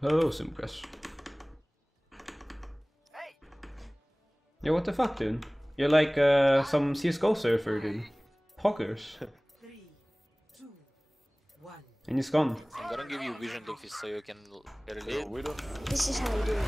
Hello, Simcrash. Yeah, what the fuck, dude? You're like uh, some CSGO surfer, dude. Poggers. And he's gone. I'm gonna give you vision Doofy so you can get a lead. This is how you do it.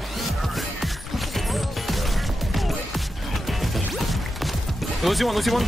Lucy one, Lucy one.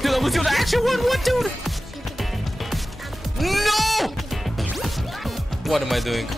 Dude, that Lucy was actually one, one, dude. No! What am I doing?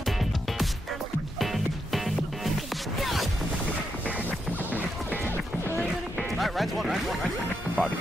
Right, ride's one, ride's one, ride's one. Fuck.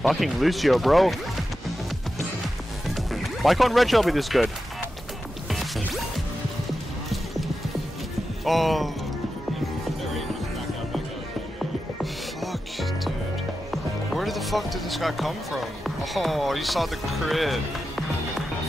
Fucking Lucio, bro. Why can't Redshell be this good? Oh. Fuck, dude. Where did the fuck did this guy come from? Oh, you saw the crit.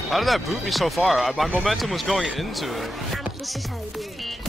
How did that boop me so far? I, my momentum was going into it. This is how you do it.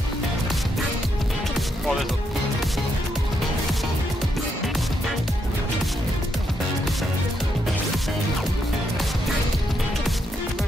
Oh, there's a...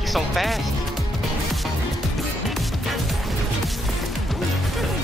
He's so fast.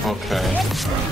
Okay.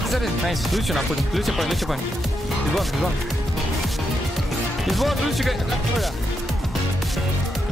Is that it? Nice. Lucian, I put Lucian point, Lucian point. He's one, he's one. He's one, Lucian. guy-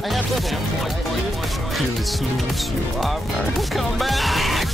I have. Kill this Lucio. I'm- Come back!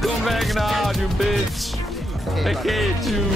Come back now, you bitch! I hate you!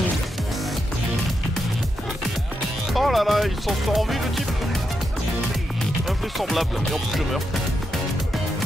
Oh là là, il s'en sort en vie le type Invraisemblable, et en plus je meurs.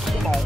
Trop marrant.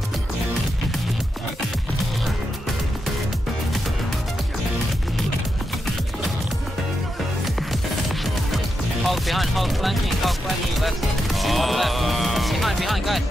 Behind, Hulk flanking, Hulk flanking left. Hulk left. Behind, behind, guys.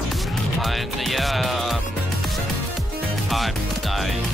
And yeah, um, I'm dying.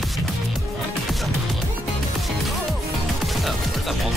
Where's that wall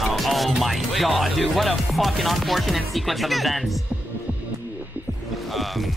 Oh, oh my god, dude, what a fucking unfortunate sequence of events. Um,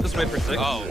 Just wait for six. oh.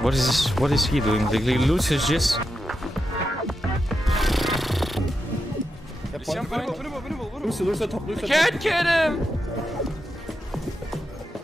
What is this? What is he doing? Like, like, Lucius just. Lucy, Lucy, top, Lucy. Can't get him!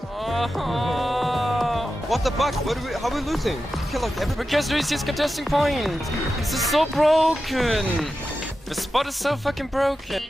Oh, What the fuck? What are we, how are we losing? Kill like everybody. because Lucy is contesting point. This is so broken. The spot is so fucking broken.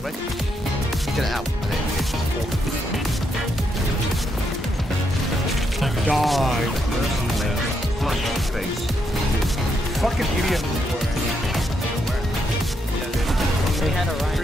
Get it out. Die. Fucking idiot. They had a right.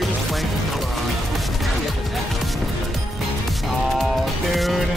Oh, dude.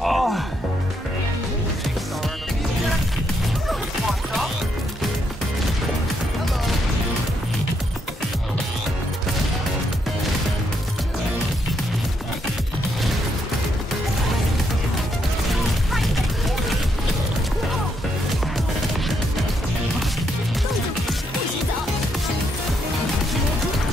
Oh.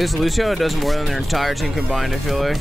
This Lucio does more than their entire team combined, I feel like.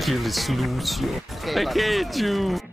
Kill this Lucio. I hate you!